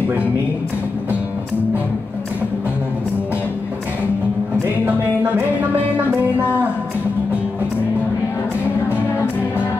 dancing with me. Mena, mena, mena, mena, mena.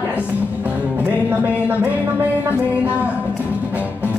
Yes. Mena, mena, mena, mena, mena.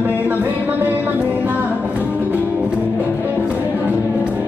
mena, mena, mena, mena, mena.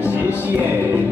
Sì, sì, è.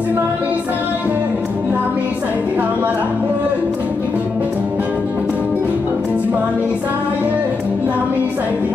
Se ma mi sai, la mi sai di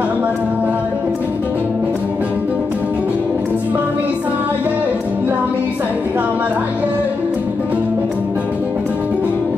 na maraje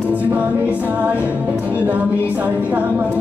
Tsunami sai, tsunami sai tikamai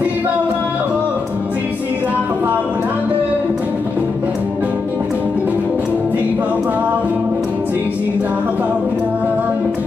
Tibawao, tisira kapaunande Tibawao, tisira kapaunande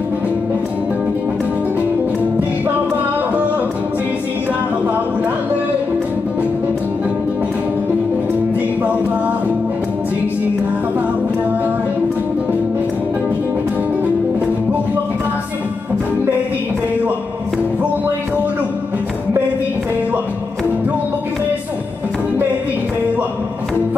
Tibawao, tisira kapaunande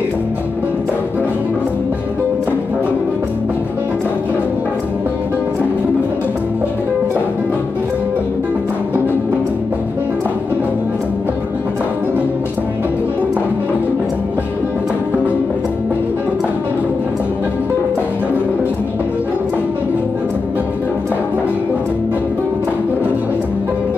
you.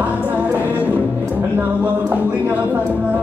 Now we're pulling up a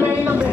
Amen, the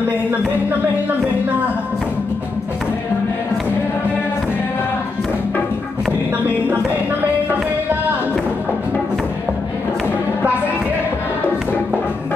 mena, mena, mena, mena, mena. Mena, mena, mena, mena, mena.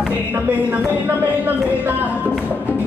Mena, mena, mena, mena, mena. Mena, mena, mena, mena, mena.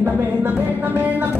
Na na na namena, na namena.